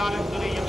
செயலாளர் துறையும்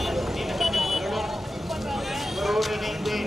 அவரோடு இணைந்து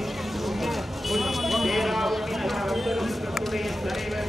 தலைவர்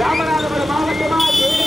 ராமநாதபுரம் மாவட்டமா தேனி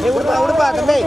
ஏய் உடுப்பா உடுப்பா தம்பி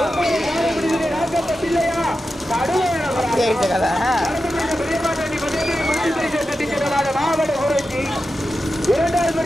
அப்படியே இருக்க கதை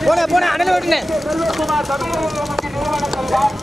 போன போன அடல விட்டுனே செல்வகுமார் தமிழகத்தில் நிறுவனங்கள் தான்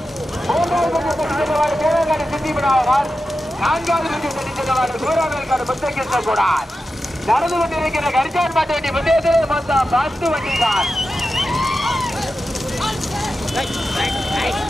மூன்றாவது பட்சம் பேரங்காடு சித்திவிடாவார் நான்காவது பட்சம் செல்லுவார் சூறாவேல்காடு புத்தகிருஷ்ண கூடார். நடந்து கொண்டிருக்கிற கரிச்சான் மாட்டு வண்டி பந்தயத்தில் மொத்தம் பத்து வண்டிதான் தான்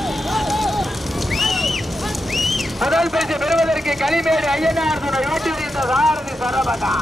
முதல் பரிசு பெறுவதற்கு களிமேடு ஐயனார் சாரதி சரபதா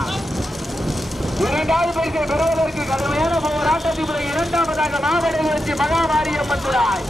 இரண்டாவது பரிசை பெறுவதற்கு கடுமையான போராட்டத்தில் பிறகு இரண்டாவதாக மாவட்ட மகாமாரியம்மன் துறாய்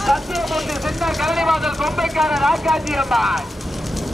சத்தியமூர்த்தி சின்ன கலனிவாசல் கொம்பைக்கார ராஜாஜி அம்மாள்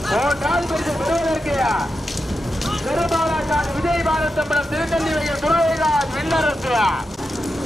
மூன்றாவது பரிசை பெறுவதற்கு திருபாலாக்காடு விஜய் பாரதம்பரம் திருநெல்வேலியில் துறைராஜ் வில்லரசு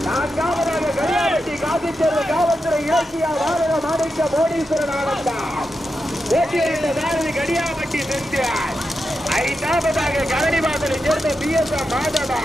நான்காவதாக கரியாபட்டி காசிச்சேர்ந்த காவல்துறை இலக்கியா வாரக மாணிக்க மோடீஸ்வரன் ஆனந்தா ஓட்டியறிந்த சாரதி கடியாபட்டி சென்றார் ஐந்தாவதாக கரணிவாசலை சேர்ந்த பி எஸ் மாதவா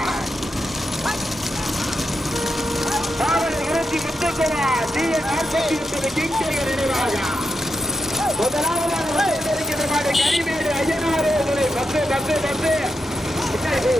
காவல் இறச்சி முத்துக்குமார். டி என் நாற்பத்தி ஒன்பது கிங் டேகர் நினைவாக. முதலாவதாக வந்திருக்கிற மாடு கனிமேடு ஐயனாரே துணை பத்து பத்து பத்து. பின்னாடி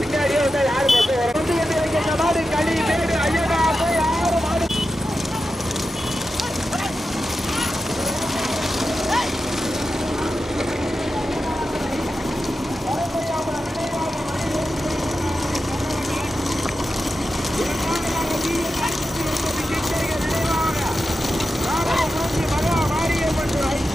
பின்னாடியே வந்தா யாரு பத்து வரும் வந்து கொண்டிருக்கிற மாடு கனிமேடு ஐயனாரே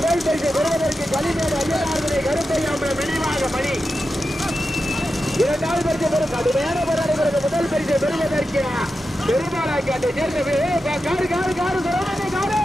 முதல் பரிசை பெறுவதற்கு களிமேடு ஐயனார்களை கருத்தையாம்பலம் விரிவாக பணி. இரண்டாவது பரிசு பெறும் கடுமையான போராடி முதல் பரிசு பெறுவதற்கு பெருமாளாக்காட்டை சேர்ந்த காடு காடு காடு காரு காரு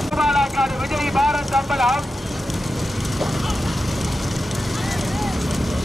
பெருமாளாக்காடு விஜய் பாரத் அம்பலம்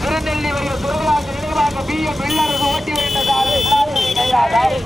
திருநெல்வேலி துறையாக நினைவாக பி எம் வெள்ளரசு ஓட்டி வருகின்றதால்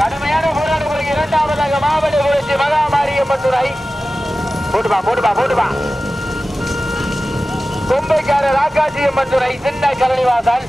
கடுமையான போராட்ட பிறகு இரண்டாவதாக மாவட்ட குறிச்சி மகாமாரியம்மன் துறை போட்டுப்பா போட்டுப்பா போட்டுப்பா கொம்பைக்கார ராக்காசி துறை சின்ன கரணிவாசல்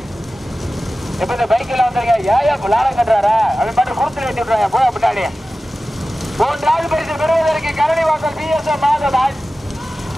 இப்ப இந்த பைக்கில் வந்துருங்க. ஏயா லாரம் கட்டுறாரா? அவன் மட்டும் கொடுத்து வெட்டி விட்டுறாங்க போய் பின்னாடி. மூன்றாவது பரிசு பெறுவதற்கு Karanivasal P S M Madhavan.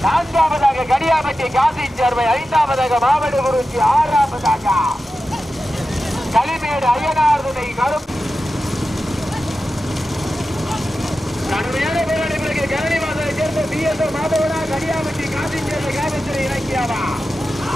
நான்காவதாக கடியாபட்டி காசி சேர்வை ஐந்தாவதாக மாவட்ட குறிச்சி ஆறாவதாக. களிமேடு ஐயனார் துணை கருப்பு கடுமையான போராட்டங்களுக்கு பிறகு கரணிவாசலை சேர்ந்த பி எஸ் மாதவனா கடியாபட்டி காசி சேர்ந்த காவல்துறை இலக்கியாவா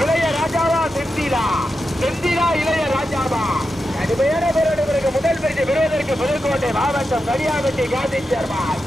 இளைய ராஜாவா செந்திலா? செந்திலா இளைய ராஜாவா? கடுமையான போராட்டங்களுக்கு முதல் பரிசு பெறுவதற்கு புதுக்கோட்டை மாவட்டம் கடியாவட்டி காந்தி சேர்மார்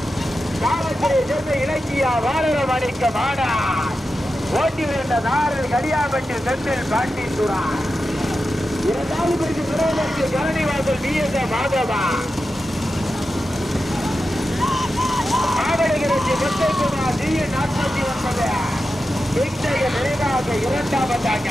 காவல்துறை சேர்ந்த இலக்கியா வாழர மணிக்க மானார் ஓட்டி விழுந்த நாரில் கடியாவட்டி செந்தில் பாண்டித்துரா இரண்டாவது பரிசு பெறுவதற்கு கரணிவாசல் பி எஸ் மாதவா? மாவட்டத்திற்கு முத்தைக்குமார் டி நாற்பத்தி ஒன்பது. இன்றைய நிறைவாக இரண்டாவதாக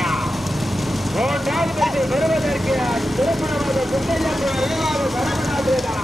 மூன்றாவது பெறுவதற்கு திருப்பணமாக சுந்தையாக்குள்ள நினைவாக சரவணாபிரதா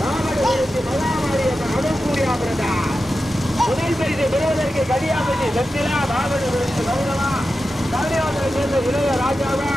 மாவட்டத்திற்கு மகாமாரியம்மன் அனுக்கூடியா முதல் பரிசை பெறுவதற்கு கடியாபதி செந்திலா மாவட்டத்திற்கு கௌரவா கருணையாளரை சேர்ந்த இளைய ராஜாவா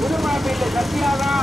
புதுமாப்பிள்ளை சத்யாவா.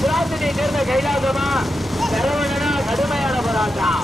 சிராத்தினை சேர்ந்த கைலாசமா சரவணனா கடுமையான போராட்டம்.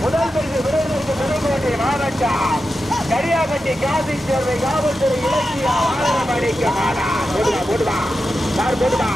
முதல் பரிசு விருதுக்கு புதுக்கோட்டை மாவட்டம் கரியாபட்டி காசி சேர்வை காவல்துறை இலக்கிய ஆதாரம் போடுவா போடுவா சார் போடுவா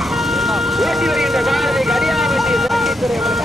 ஓட்டி வருகின்ற சாரதி கரியாபட்டி சாகித்துறை ஒரு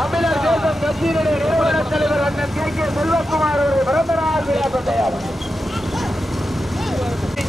தமிழர் தேசம் கட்சியினுடைய நிறுவன தலைவர் அண்ணன் கே கே செல்வகுமார் அவருடைய பிறந்த நாள் விழா கொண்டாடும்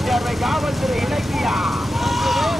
சேர்வை காவல்துறை இலக்கியா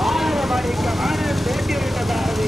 மாநிலமணிக்க மாநில பேட்டியிருந்ததாரதி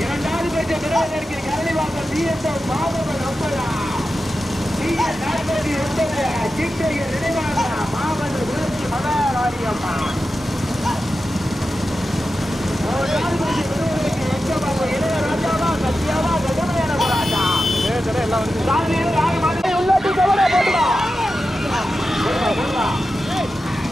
இரண்டாவது பேச்ச பிறகு கரணிவாசல் பிஎஸ்எம் மாதவன் அப்படா பிஎஸ் நாற்பத்தி ஒன்பது சிட்டைய நினைவாக மாவட்ட விருத்தி மகாராணியம்மா ஏய் புதுக்கோட்டை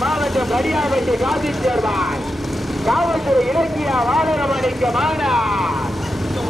மாவட்டம் கடியாபட்டி காசி சேர்வார் காவல்துறை இலக்கிய வாகனமணிக்க மானார்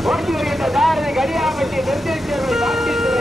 ஓட்டி வருகின்ற தாரதி கடியாபட்டி நிறுத்திச் சேர்வை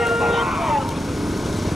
என்பதார்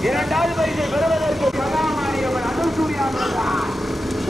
இரண்டாவது பரிசை பெறுவதற்கு மகாமாரியம்மன் அனுசூரியா பிரதான்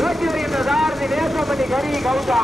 ஓட்டி வருகின்ற தாரதி நேசமணி கரி கவுண்டா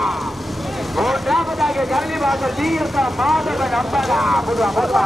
மூன்றாவதாக கரணிவாசல் தீர்த்த மாதவன் அம்பதா பொதுவா பொதுவா.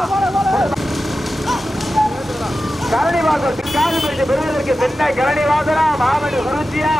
கரணிவாசல் பின்னாடி பரிசு பெறுவதற்கு சென்னை கரணிவாசனா மாமனு குருச்சியா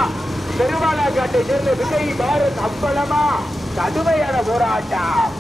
பெருமாளாக்காட்டை சேர்ந்த விஜய் பாரத் அப்பளமா கடுமையான போராட்டம்.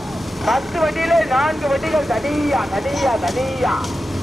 பத்து வண்டியில நான்கு வண்டிகள் தனியா தனியா தனியா.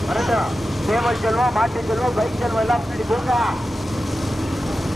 வரட்டும். சேவல் செல்வம் மாட்டு செல்வம் பைக் செல்வம் எல்லாம் பின்னாடி போங்க.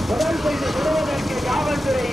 முதல் செய்து பெறுவதற்கு காவல்துறை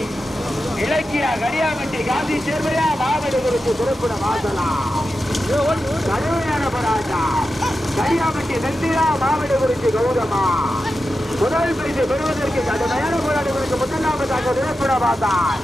இலக்கிய கடியாமட்டி காந்தி சேர்மையா மாவட்டங்களுக்கு சிறப்பிட குறிப்பிட மாற்றலாம் கடுமையான போராட்டம். கடியாமட்டி நந்திரா மாவட்டங்களுக்கு கௌரவமா. முதல் பரிசு பெறுவதற்கு கடுமையான போராட்டங்களுக்கு முதலாவதாக திரைப்பட பார்த்தார்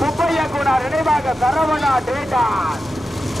குப்பையா குணார் நினைவாக சரவணா டேட்டார்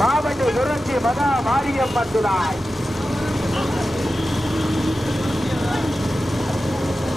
மாவட்ட சுரட்சி மகா மாரியம்மன் துணாய்.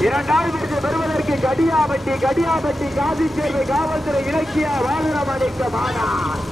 இரண்டாவது பரிசு பெறுவதற்கு கடியாபட்டி கடியாபட்டி காதி சேர்வை காவல்துறை இலக்கிய வாகனம் அளிக்க மானார்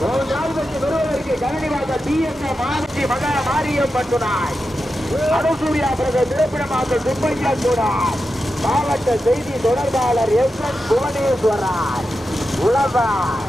மூன்றாவது பரிசு பெறுவதற்கு கரணிவாக டிஎஸ்ஏ மாவட்டி மகா மாரியம் துணாய். அனுசூரியா பிரதர் திரைப்படமாக சுப்பையா கூடார் மாவட்ட செய்தி தொடர்பாளர் எஸ் என் புவனேஸ்வரார். உழவார்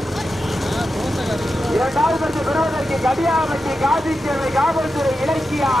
இரண்டாவது பரிசு பெறுவதற்கு கடியாபட்டி காதி காவல்துறை இலக்கியா.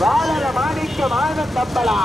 வாழர மாணிக்க மாதம் தம்பலா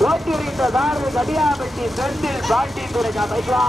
ஓட்டி வருகின்ற தாரு கடியாபட்டி செந்தில் பாண்டி துறைக்கா பைக்லா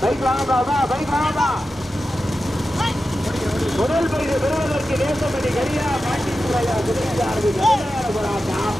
பைக் வாங்கப்பா பைக் முதல் பரிசு பெறுவதற்கு நேசமணி கரியா பாண்டி துறையா குதிரையாரது போராட்டம்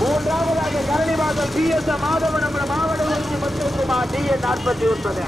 மூன்றாவதாக கரணிவாசல் பி எஸ் மாதவனம் மாவட்ட உறுதி முத்துக்குமார் டி என் நாற்பத்தி ஒன்பது.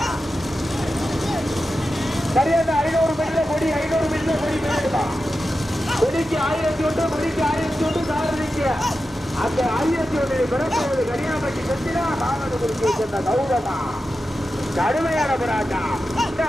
சரியான ஐநூறு மீட்டர் கொடி ஐநூறு மீட்டர் கொடி மேலிடுமா கொடிக்கு ஆயிரத்தி ஒன்று கொடிக்கு ஆயிரத்தி ஒன்று சாரதிக்கு. அந்த ஆயிரத்தி ஒன்று பிறப்பது கனியாபட்டி செத்தினா மாவட்ட குறிச்சி சென்ற கௌரவா. கடுமையான போராட்டம்.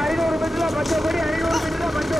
ஐநூறு மீட்டர் பச்சை ஐநூறு மீட்டர் பச்சை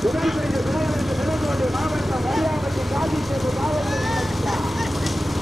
முதல் பிரிவு விரைவிற்கு விருதுகொண்டு மாவட்டம் மரியாதை காதி சேர்வு காவல்துறை இலக்கியா.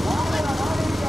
மாவட்ட மாவட்ட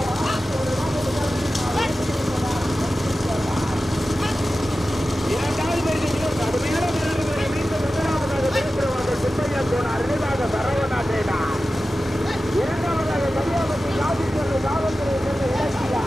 இரண்டாவது பரிசு கடுமையான போராட்டம் மீண்டும் முதலாவதாக திருப்புறவாக சுப்பையா போனார் நினைவாக சரவணா செய்தார் இரண்டாவதாக கன்னியாகுமரி காவல்துறை காவல்துறை சேர்ந்த இலக்கியா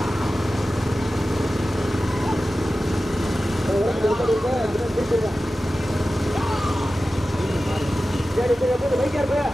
சரி சரி அப்போ பைக்கா இருப்பா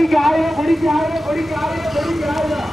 பொடிக்கு ஆயிரம் பொடிக்கு ஆயிரம் பொடிக்கு ஆயிரம் பொடிக்கு ஆயிரம்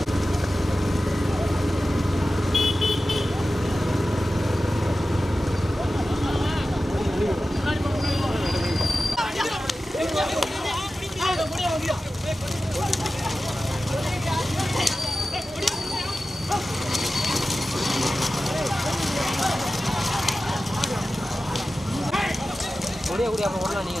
முடிய கூடிய அப்புறம் ஓடலாம் நீங்க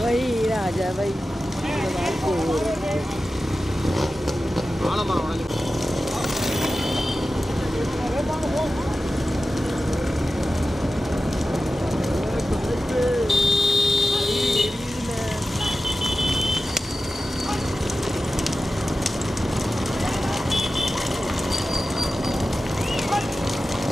वही राजा भाई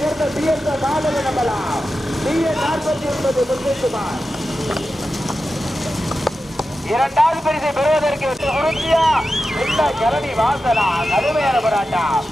சேர்ந்த சிஎஸ் மாதவ நம்பலாம் சிஎஸ் நாற்பத்தி ஒன்பது முத்துக்குமார். இரண்டாவது பரிசை பெறுவதற்கு உறுதியா? இந்த கரணி வாசலா கடுமையான போராட்டம்.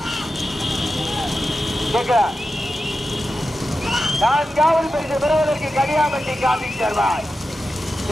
நான்காவது பரிசு பெறுவதற்கு கடியாமட்டி காந்தி சேர்வாய்.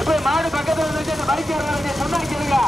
எப்படி மாடு பக்கத்தில் வந்து அந்த பைக் ஏறுவாங்க சொன்னா கேளுங்க.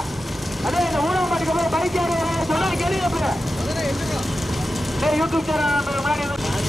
அதே இந்த ஊழல் மாட்டுக்கு போய் பைக் ஏறுவாங்க சொன்னா கேளுங்க அப்படி சரி யூடியூப் சேனல் மாதிரி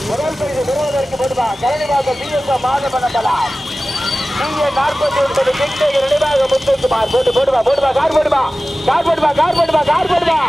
முதல் பரிசு பெறுவதற்கு பொதுவா கரணிவாக பிஎஸ் மாதவனம்பலாம் நீங்க நாற்பத்தி ஒன்பது கிண்டை நினைவாக முத்துக்குமார் போட்டு போடுவா போடுவா கார் போடுவா. கார் போடுவா கார் போடுவா கார் போடுவா.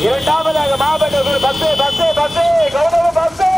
இரண்டாவதாக மாவட்ட பத்து பத்து பத்து கௌரவ பத்து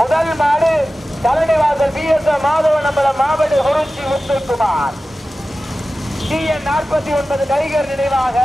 முதல் மாடு தலைநிவாசல் பி எஸ் மாதவன் நம்பல மாவட்ட குறிச்சி முத்துக்குமார் டிஎன் நாற்பத்தி ஒன்பது டைகர் நினைவாக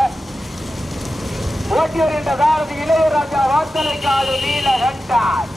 ஓட்டியர் என்ற சாரதி இளையராஜா வாசலைக்காடு நீல கண்டார்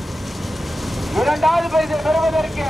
இரண்டாவது பரிசை பெறுவதற்கு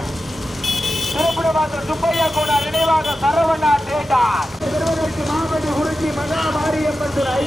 திருப்புடமாத்திர சுப்பையா கோனார் நினைவாக சரவணா தேட்டார் பெறுவதற்கு மாவட்ட குறிச்சி மகா மாரியம்மன் துறை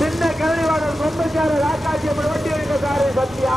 சின்ன கரணிவாளர் சொந்தக்கார ராக்காட்சியம்மன் ஓட்டியர் என்ற சாரதி சத்யா.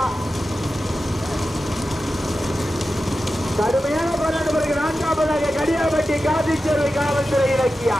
கடுமையான போராட்டம் பிறகு நான்காவதாக கடியாபட்டி காதிச்சேர்வை காவல்துறை இலக்கியா.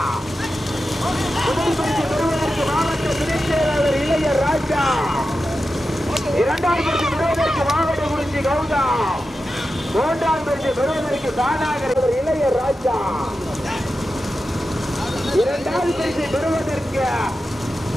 முதல் பரிசு பெறுவதற்கு மாவட்ட துணைச் செயலாளர் இளையர் ராஜா இரண்டாவது பரிசு பெறுவதற்கு மாவட்ட குறிச்சி கௌதா மூன்றாம் பரிசு பெறுவதற்கு தானாக இளைய ராஜா இரண்டாவது பரிசை பெறுவதற்கு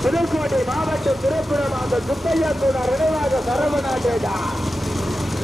புதுக்கோட்டை மாவட்டம் திருப்புறம் அந்த சுப்பையா கூட நினைவாக சரவணாட்டா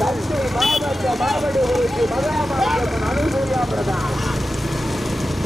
தஞ்சை மாவட்ட மாவட்ட ஊருக்கு மகாமாவட்டம் அனுசூரியா பிரதான்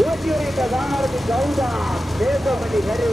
ஓட்டி வருகின்ற தேசமணி ஹரி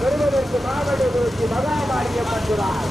பெறுவதற்கு மாவட்ட ஊருக்கு மகாமாரியம் பண்றார்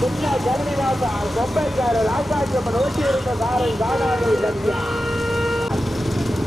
சின்ன ஜனனிவாசா கொப்பைக்காரர் ராஜாஜம்மன் ஓட்டி வருகின்ற சாரதி தானாவை லட்சியா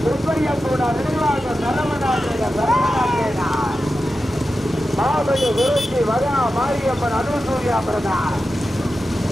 சுப்பையா நினைவாக மாவட்ட மகா மாரியம்மன் அனுசூரியா பிரதான்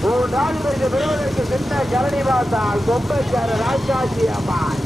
மூன்றாவது பரிசு பெறுவதற்கு சின்ன ஜனனிவாசால் கொப்பைக்கார ராஜாஜி அம்மாள்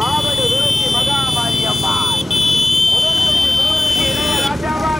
மாவட்ட விருத்தி மகாமாரி அம்மாள் முதல் பரிசு பெறுவதற்கு இளைய ராஜாவா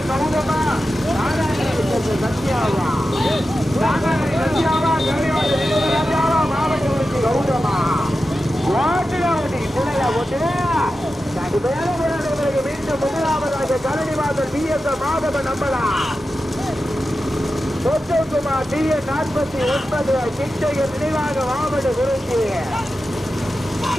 கௌதமா நாராயணி சத்யாவா நாராயணி சத்யாவா கவிவாத ராஜாவா மாவட்ட விருத்தி கௌதமா ஓட்டுல ஓட்டி துணையா ஓட்டு கடுமையான போராட்டங்களுக்கு மீண்டும் முதலாவதாக கரணிவாசல் பி எஸ் மாதவ நம்பலாம் முத்துக்குமார் டி என் நாற்பத்தி ஒன்பது கிட்டைய நினைவாக மாவட்ட குருச்சி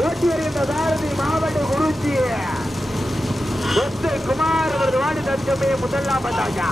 ஓட்டி வருகின்ற பாரதி மாவட்ட குருச்சி குமார் அவரது வாணி தற்சமய முதலாம் பட்டாங்க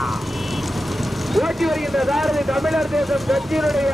ஓட்டி வருகின்ற தாரதி தமிழர் தேசம் கட்சியினுடைய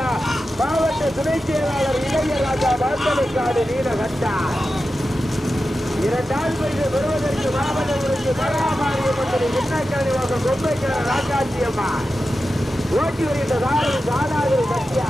மாவட்ட துணை செயலாளர் இளையராஜா வர்த்தனைக்காடு நீலகண்டா. இரண்டாவது பரிசு பெறுவதற்கு மாவட்ட குருச்சி பராமாரியப்பட்டது விண்ணக்கணிவாக ராஜாஜி அம்மா. ஓட்டி வருகின்ற தாரதி தானாதிரி சத்யா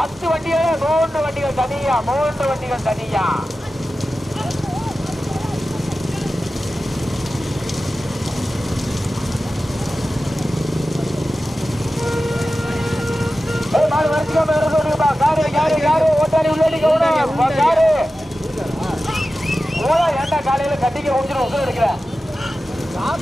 பத்து வண்டிகள் மூன்று வண்டிகள் தனியா மூன்று வண்டிகள் தனியா?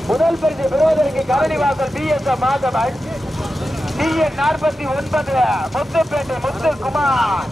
முதல் பரிசு பெறுவதற்கு கரணி வாசல் பி எஸ் மாதவன் டிஎன் நாற்பத்தி ஒன்பது முத்துப்பேட்டை முத்துக்குமார்.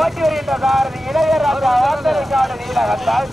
ஓட்டி வருகின்ற காரணி இளையராஜா ஆந்தரிக்காடு நீலகண்டால்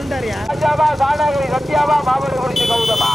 உண்டாரியா ராஜாவா சாணாகிரி சத்யாவா மாவட்ட குறிச்சி கௌதமா.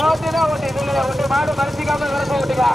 ஓட்டுனா ஒன்று இதுல ஒன்று மாடு மறைச்சிக்காம விரச ஓட்டுக்கா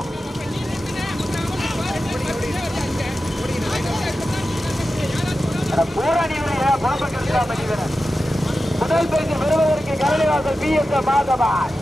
போராடியுடைய முதல் பரிசு பெறுவதற்கு கருணைவாசல் பி எஸ் மாதவன்.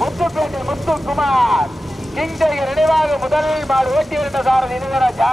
முத்துப்பேட்டை முத்துக்குமார். இன்றைய நினைவாக முதல் மாடு ஓட்டி இருந்த சாரதி இளையராஜா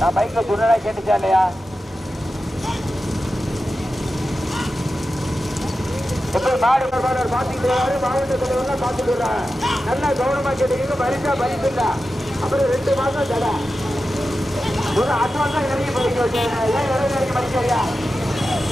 நான் பைக்ல சொன்னா கேட்டுச்சா இல்லையா? எப்படி மாடு வருவார் பார்த்துக்கிட்டு மாவட்ட தலைவர்லாம் பார்த்துட்டு நல்லா கவனமா கேட்டீங்க. பரிசா பரிசு இல்ல அப்புறம் ரெண்டு மாசம் தடை. ஒரு அட்வான்ஸ் தான் இறங்கி படிக்க வச்சேன் ஏன் இறங்கி இறங்கி படிக்கிறியா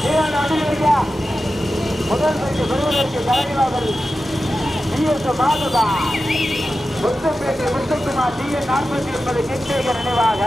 நீங்க அடிக்கிறீங்க முதல் பரிசு பெறுவதற்கு தலைவர்கள் டிஎஸ் மாதவா முத்துப்பேட்டை முத்துக்குமார் டிஎன் நாற்பத்தி ஒன்பது கிட்டேக நினைவாக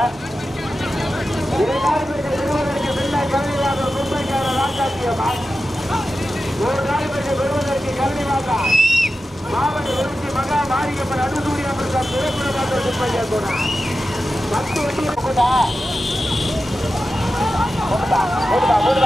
இரண்டாயிரம் பெறுவதற்கு பின்ன கலைவாக மும்பைக்கார ராஜாத்தியமான் மூன்றாயிரம் பெறுவதற்கு கலைவாக மாவட்ட விருத்தி மகா மாரியம்மன் அனுசூரியா பிரசாத் திரைப்படமாக மும்பையா கூட பத்து வண்டிகள் கூட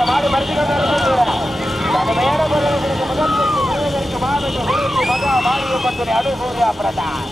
மாடு கடுமையான போராட்டத்திற்கு முதல் பரிசு பெறுவதற்கு மாவட்ட விருத்தி மகா மாரியம்மன் அனுசூரியா பிரதான்.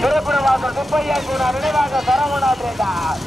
திருப்புறவாசல் சுப்பையா கூட நினைவாக சரவணா பிரதான்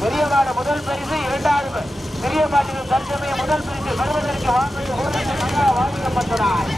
பெரியமாடு முதல் பரிசு இரண்டாவது பெரிய மாட்டின் தற்சமய முதல் பரிசு பெறுவதற்கு வாங்கிக்கப்பட்டுள்ளார்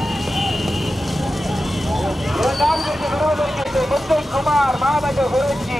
இரண்டாவது பரிசு பெறுவதற்கு முத்துக்குமார் மாவட்ட குருச்சி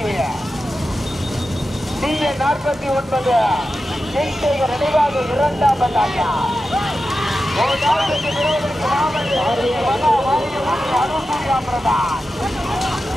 டிஎன் நாற்பத்தி ஒன்பது. கிங்டேகர் நினைவாக இரண்டாம் பட்டாயா மூன்றாவது பரிசு பெறுவதற்கு மாவட்ட பிரதான்.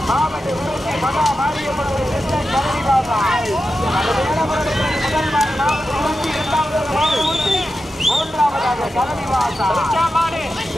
மாவட்ட விருத்தி மகா மாரியம்மனுடைய சென்ற கலரி பாபா. முதல் மாவட்ட விருத்தி இரண்டாவது மாவட்ட விருத்தி மூன்றாவதாக முதல் முதல் மாவட்ட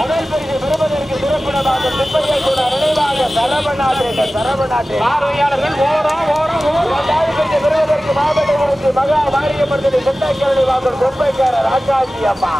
முதல் பரிசு பெறுவதற்கு சிறப்பிடமாக சுப்பையா கூட நினைவாக சரவணாத்திரேட்ட சரவணாத்திரே பார்வையாளர்கள் ஓரம் ஓரம் இரண்டாவது பரிசு பெறுவதற்கு மாவட்ட விருத்தி மகா மாரியம்மன் சொந்தக்கரணி வாசல் கொம்பைக்கார ராஜாஜி அம்மா.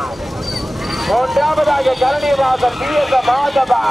மூன்றாவதாக கரணி வாசல் பி எஸ் மாதவா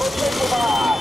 முத்துக்குமார்.